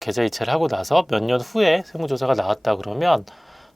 계좌 이체를 하고 나서 몇 년 후에 세무조사가 나왔다 그러면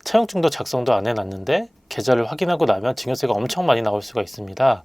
차용증도 작성도 안 해놨는데 계좌를 확인하고 나면 증여세가 엄청 많이 나올 수가 있습니다.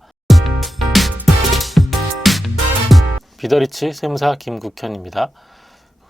비더리치 세무사 김국현입니다.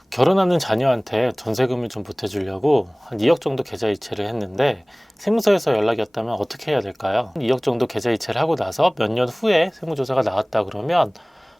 결혼하는 자녀한테 전세금을 좀 보태주려고 한 2억 정도 계좌 이체를 했는데 세무서에서 연락이 왔다면 어떻게 해야 될까요? 2억 정도 계좌 이체를 하고 나서 몇 년 후에 세무조사가 나왔다 그러면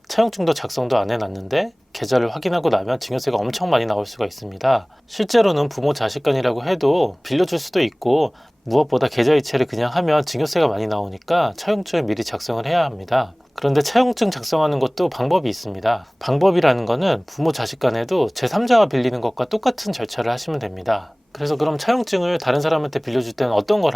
차용증도 작성도 안 해놨는데 계좌를 확인하고 나면 증여세가 엄청 많이 나올 수가 있습니다. 실제로는 부모 자식 간이라고 해도 빌려줄 수도 있고 무엇보다 계좌이체를 그냥 하면 증여세가 많이 나오니까 차용증을 미리 작성을 해야 합니다. 그런데 차용증 작성하는 것도 방법이 있습니다. 방법이라는 거는 부모 자식 간에도 제3자가 빌리는 것과 똑같은 절차를 하시면 됩니다. 그래서 그럼 차용증을 다른 사람한테 빌려줄 때는 어떤 걸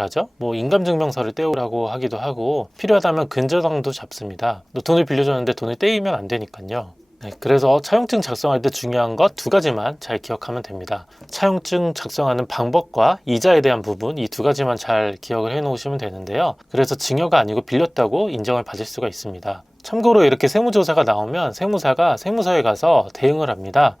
하죠? 뭐 인감증명서를 떼오라고 하기도 하고 필요하다면 근저당도 잡습니다. 또 돈을 빌려줬는데 돈을 떼이면 안 되니까요. 네, 그래서 차용증 작성할 때 중요한 것 두 가지만 잘 기억하면 됩니다. 차용증 작성하는 방법과 이자에 대한 부분 이 두 가지만 잘 기억을 해 놓으시면 되는데요. 그래서 증여가 아니고 빌렸다고 인정을 받을 수가 있습니다. 참고로 이렇게 세무조사가 나오면 세무사가 세무서에 가서 대응을 합니다.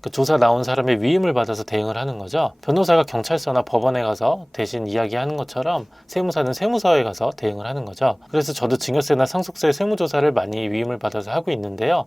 그 조사 나온 사람의 위임을 받아서 대응을 하는 거죠. 변호사가 경찰서나 법원에 가서 대신 이야기하는 것처럼 세무사는 세무서에 가서 대응을 하는 거죠. 그래서 저도 증여세나 상속세 세무조사를 많이 위임을 받아서 하고 있는데요.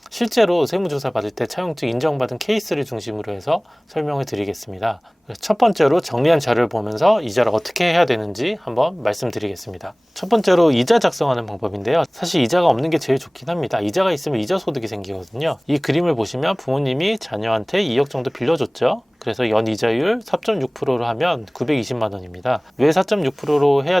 실제로 세무조사 받을 때 차용증 인정받은 케이스를 중심으로 해서 설명을 드리겠습니다. 첫 번째로 정리한 자료를 보면서 이자를 어떻게 해야 되는지 한번 말씀드리겠습니다. 첫 번째로 이자 작성하는 방법인데요. 사실 이자가 없는 게 제일 좋긴 합니다. 이자가 있으면 이자 소득이 생기거든요. 이 그림을 보시면 부모님이 자녀한테 2억 정도 빌려줬죠. 그래서 연 이자율 4.6%로 하면 920만 원입니다. 왜 4.6%로 해야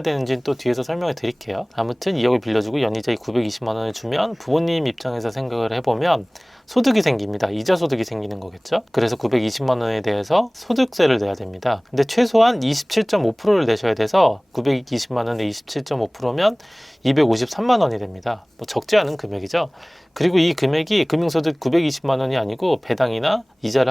되는지는 또 뒤에서 설명해 드릴게요. 아무튼 2억을 빌려주고 연 이자율 920만 원을 주면 부모님 입장에서 생각을 해보면 소득이 생깁니다. 이자 소득이 생기는 거겠죠. 그래서 920만 원에 대해서 소득세를 내야 됩니다. 근데 최소한 27.5%를 내셔야 돼서 920만 원에 27.5%면 253만 원이 됩니다. 뭐 적지 않은 금액이죠. 그리고 이 금액이 금융소득 920만 원이 아니고 배당이나 이자를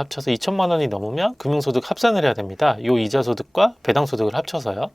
합쳐서 2천만 원이 넘으면 금융소득 합산을 해야 됩니다. 이 이자 소득과 배당 소득을 합쳐서요.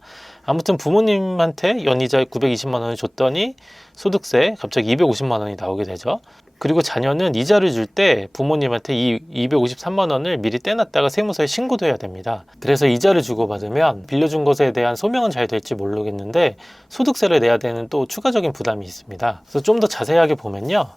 아무튼 부모님한테 연이자 920만 원을 줬더니 소득세 갑자기 250만 원이 나오게 되죠. 그리고 자녀는 이자를 줄 때 부모님한테 이 253만 원을 미리 떼놨다가 세무서에 신고도 해야 됩니다. 그래서 이자를 주고받으면 빌려준 것에 대한 소명은 잘 될지 모르겠는데 소득세를 내야 되는 또 추가적인 부담이 있습니다. 그래서 좀 더 자세하게 보면요.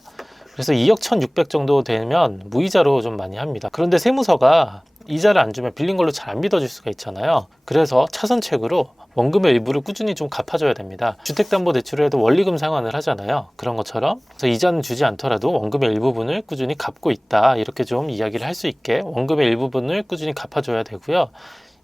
그래서 2억 1,600 정도 되면 무이자로 좀 많이 합니다. 그런데 세무서가 이자를 안 주면 빌린 걸로 잘 안 믿어질 수가 있잖아요. 그래서 차선책으로 원금의 일부를 꾸준히 좀 갚아줘야 됩니다. 주택담보대출을 해도 원리금 상환을 하잖아요. 그런 것처럼 그래서 이자는 주지 않더라도 원금의 일부분을 꾸준히 갚고 있다 이렇게 좀 이야기를 할 수 있게 원금의 일부분을 꾸준히 갚아줘야 되고요.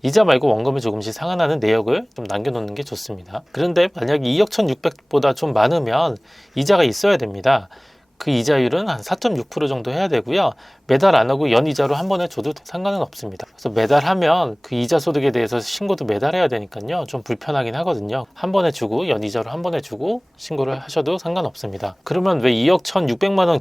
이자 말고 원금을 조금씩 상환하는 내역을 좀 남겨놓는 게 좋습니다. 그런데 만약 2억 1,600보다 좀 많으면 이자가 있어야 됩니다. 그 이자율은 한 4.6% 정도 해야 되고요. 매달 안 하고 연 이자로 한 번에 줘도 상관은 없습니다. 그래서 매달 하면 그 이자 소득에 대해서 신고도 매달 해야 되니까요. 좀 불편하긴 하거든요. 한 번에 주고 연 이자로 한 번에 주고 신고를 하셔도 상관없습니다. 그러면 왜 2억 1,600만 원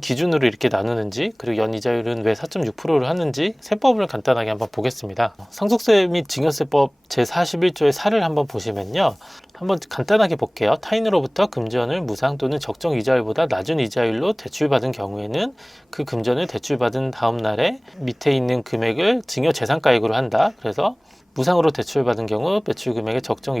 기준으로 이렇게 나누는지 그리고 연 이자율은 왜 4.6%를 하는지 세법을 간단하게 한번 보겠습니다. 상속세 및 증여세법 제41조의 사를 한번 보시면요. 한번 간단하게 볼게요. 타인으로부터 금전을 무상 또는 적정 이자율보다 낮은 이자율로 대출받은 경우에는 그 금전을 대출받은 다음 날에 밑에 있는 금액을 증여 재산가액으로 한다. 그래서 무상으로 대출받은 경우 매출 금액의 적정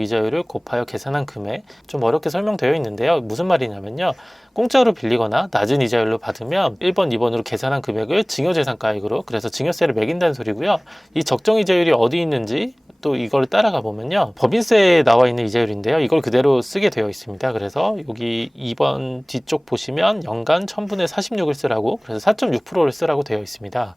이자율을 곱하여 계산한 금액 좀 어렵게 설명되어 있는데요. 무슨 말이냐면요. 공짜로 빌리거나 낮은 이자율로 받으면 1번, 2번으로 계산한 금액을 증여재산가액으로 그래서 증여세를 매긴다는 소리고요. 이 적정 이자율이 어디 있는지 또 이걸 따라가 보면요. 법인세에 나와 있는 이자율인데요. 이걸 그대로 쓰게 되어 있습니다. 그래서 여기 2번 뒤쪽 보시면 연간 1000분의 46을 쓰라고 그래서 4.6%를 쓰라고 되어 있습니다.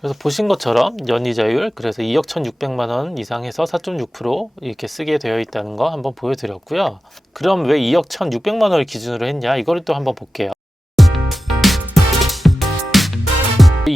그래서 보신 것처럼 연이자율 그래서 2억 1,600만 원 이상 해서 4.6% 이렇게 쓰게 되어 있다는 거 한번 보여드렸고요. 그럼 왜 2억 1,600만 원을 기준으로 했냐 이거를 또 한번 볼게요.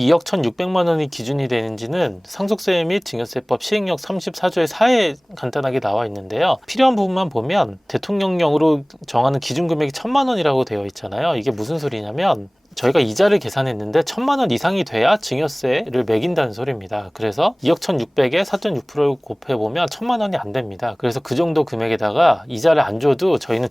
2억 1,600만 원이 기준이 되는지는 상속세 및 증여세법 시행령 34조의 4에 간단하게 나와 있는데요. 필요한 부분만 보면 대통령령으로 정하는 기준 금액이 1,000만 원이라고 되어 있잖아요. 이게 무슨 소리냐면 저희가 이자를 계산했는데 천만 원 이상이 돼야 증여세를 매긴다는 소리입니다. 그래서 2억 1,600에 4.6%를 곱해보면 천만 원이 안 됩니다. 그래서 그 정도 금액에다가 이자를 안 줘도 저희는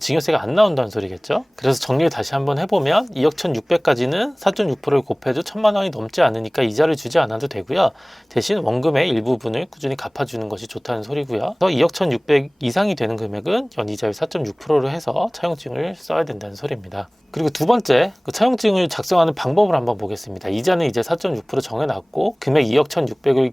증여세가 안 나온다는 소리겠죠. 그래서 정리를 다시 한번 해보면 2억 1,600까지는 4.6%를 곱해도 천만 원이 넘지 않으니까 이자를 주지 않아도 되고요. 대신 원금의 일부분을 꾸준히 갚아주는 것이 좋다는 소리고요. 그래서 2억 1,600 이상이 되는 금액은 연이자율 4.6%로 해서 차용증을 써야 된다는 소리입니다. 그리고 두 번째, 그 차용증을 작성하는 방법을 한번 보겠습니다. 이자는 이제 4.6% 정해놨고 금액 2억 1,600을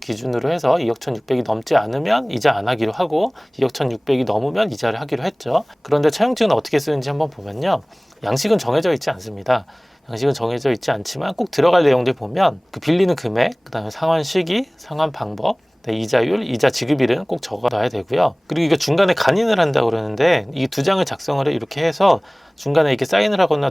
기준으로 해서 2억 1,600이 넘지 않으면 이자 안 하기로 하고 2억 1,600이 넘으면 이자를 하기로 했죠. 그런데 차용증은 어떻게 쓰는지 한번 보면요. 양식은 정해져 있지 않습니다. 양식은 정해져 있지 않지만 꼭 들어갈 내용들 보면 그 빌리는 금액, 그 다음에 상환 시기, 상환 방법, 네, 이자율, 이자 지급일은 꼭 적어놔야 되고요. 그리고 이거 중간에 간인을 한다고 그러는데 이 두 장을 작성을 이렇게 해서 중간에 이렇게 사인을 하거나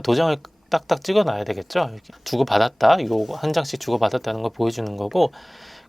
도장을 딱딱 찍어놔야 되겠죠. 주고 받았다, 이거 한 장씩 주고 받았다는 걸 보여주는 거고.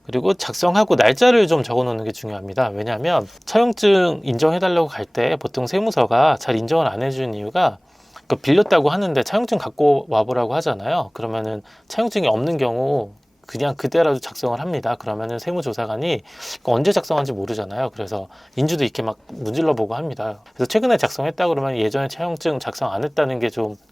그리고 작성하고 날짜를 좀 적어 놓는 게 중요합니다. 왜냐하면 차용증 인정해달라고 갈 때 보통 세무서가 잘 인정을 안 해주는 이유가 그 빌렸다고 하는데 차용증 갖고 와보라고 하잖아요. 그러면은 차용증이 없는 경우 그냥 그때라도 작성을 합니다. 그러면은 세무조사관이 그 언제 작성한지 모르잖아요. 그래서 인주도 이렇게 막 문질러 보고 합니다. 그래서 최근에 작성했다 그러면 예전에 차용증 작성 안 했다는 게 좀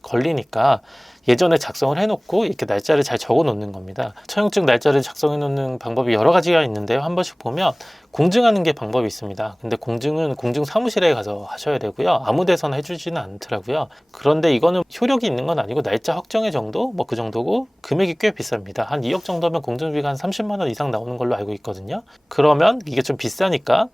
걸리니까 예전에 작성을 해놓고 이렇게 날짜를 잘 적어 놓는 겁니다. 차용증 날짜를 작성해 놓는 방법이 여러 가지가 있는데요. 한 번씩 보면 공증하는 게 방법이 있습니다. 근데 공증은 공증 사무실에 가서 하셔야 되고요. 아무 데서나 해주지는 않더라고요. 그런데 이거는 효력이 있는 건 아니고 날짜 확정의 정도? 뭐 그 정도고 금액이 꽤 비쌉니다. 한 2억 정도면 공증비가 한 30만 원 이상 나오는 걸로 알고 있거든요. 그러면 이게 좀 비싸니까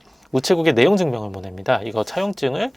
우체국에 내용 증명을 보냅니다. 이거 차용증을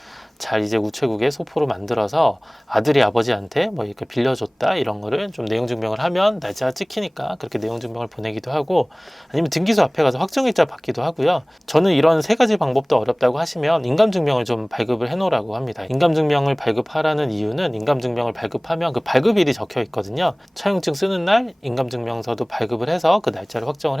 잘 이제 우체국에 소포로 만들어서 아들이 아버지한테 뭐 이렇게 빌려줬다 이런 거를 좀 내용 증명을 하면 날짜가 찍히니까 그렇게 내용 증명을 보내기도 하고 아니면 등기소 앞에 가서 확정일자 받기도 하고요. 저는 이런 세 가지 방법도 어렵다고 하시면 인감 증명을 좀 발급을 해놓으라고 합니다. 인감 증명을 발급하라는 이유는 인감 증명을 발급하면 그 발급일이 적혀 있거든요. 차용증 쓰는 날 인감 증명서도 발급을 해서 그 날짜를 확정을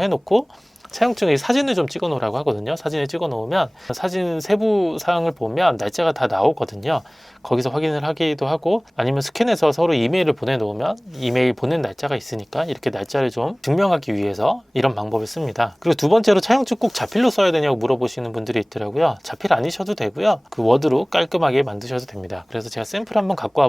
해놓고 차용증의 사진을 좀 찍어 놓으라고 하거든요. 사진을 찍어 놓으면 사진 세부 사항을 보면 날짜가 다 나오거든요. 거기서 확인을 하기도 하고 아니면 스캔해서 서로 이메일을 보내 놓으면 이메일 보낸 날짜가 있으니까 이렇게 날짜를 좀 증명하기 위해서 이런 방법을 씁니다. 그리고 두 번째로 차용증 꼭 자필로 써야 되냐고 물어보시는 분들이 있더라고요. 자필 아니셔도 되고요. 그 워드로 깔끔하게 만드셔도 됩니다. 그래서 제가 샘플 한번 갖고 와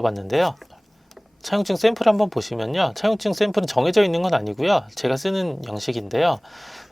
봤는데요. 차용증 샘플 한번 보시면요. 차용증 샘플은 정해져 있는 건 아니고요. 제가 쓰는 형식인데요.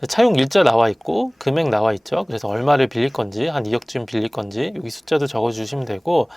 차용 일자 나와 있고 금액 나와 있죠. 그래서 얼마를 빌릴 건지 한 2억쯤 빌릴 건지 여기 숫자도 적어 주시면 되고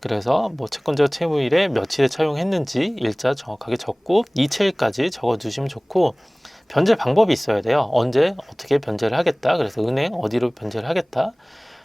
그래서 뭐 채권자 채무일에 며칠에 차용했는지 일자 정확하게 적고 이체일까지 적어 주시면 좋고 변제 방법이 있어야 돼요. 언제 어떻게 변제를 하겠다. 그래서 은행 어디로 변제를 하겠다.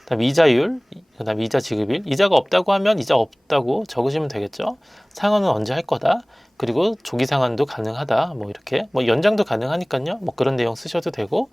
그다음 이자율, 그다음 이자 지급일. 이자가 없다고 하면 이자 없다고 적으시면 되겠죠. 상환은 언제 할 거다. 그리고 조기 상환도 가능하다. 뭐 이렇게 뭐 연장도 가능하니까요. 뭐 그런 내용 쓰셔도 되고.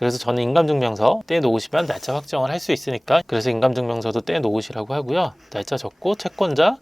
그래서 저는 인감증명서 떼 놓으시면 날짜 확정을 할 수 있으니까 그래서 인감증명서도 떼 놓으시라고 하고요. 날짜 적고 채권자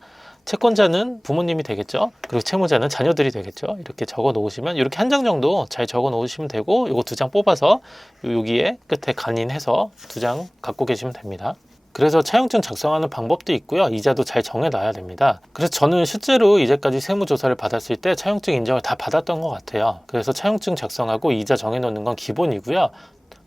채권자는 부모님이 되겠죠. 그리고 채무자는 자녀들이 되겠죠. 이렇게 적어 놓으시면 이렇게 한 장 정도 잘 적어 놓으시면 되고 이거 두 장 뽑아서 여기에 끝에 간인해서 두 장 갖고 계시면 됩니다. 그래서 차용증 작성하는 방법도 있고요. 이자도 잘 정해놔야 됩니다. 그래서 저는 실제로 이제까지 세무조사를 받았을 때 차용증 인정을 다 받았던 것 같아요. 그래서 차용증 작성하고 이자 정해놓는 건 기본이고요.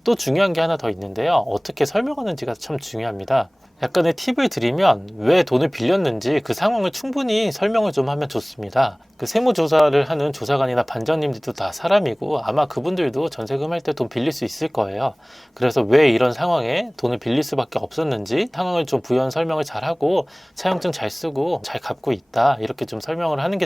또 중요한 게 하나 더 있는데요. 어떻게 설명하는지가 참 중요합니다. 약간의 팁을 드리면 왜 돈을 빌렸는지 그 상황을 충분히 설명을 좀 하면 좋습니다. 그 세무조사를 하는 조사관이나 반장님들도 다 사람이고 아마 그분들도 전세금 할 때 돈 빌릴 수 있을 거예요. 그래서 왜 이런 상황에 돈을 빌릴 수밖에 없었는지 상황을 좀 부연 설명을 잘 하고 차용증 잘 쓰고 잘 갚고 있다 이렇게 좀 설명을 하는 게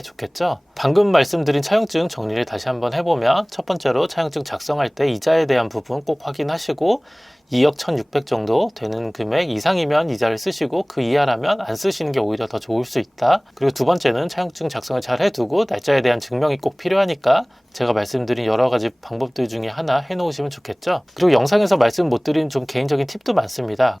좋겠죠. 방금 말씀드린 차용증 정리를 다시 한번 해보면 첫 번째로 차용증 작성할 때 이자에 대한 부분 꼭 확인하시고 2억 1,600 정도 되는 금액 이상이면 이자를 쓰시고 그 이하라면 안 쓰시는 게 오히려 더 좋을 수 있다. 그리고 두 번째는 차용증 작성을 잘 해두고 날짜에 대한 증명이 꼭 필요하니까 제가 말씀드린 여러 가지 방법들 중에 하나 해놓으시면 좋겠죠. 그리고 영상에서 말씀 못 드린 좀 개인적인 팁도 많습니다.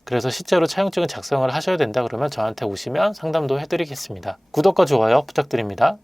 그래서 실제로 차용증을 작성을 하셔야 된다 그러면 저한테 오시면 상담도 해드리겠습니다. 구독과 좋아요 부탁드립니다.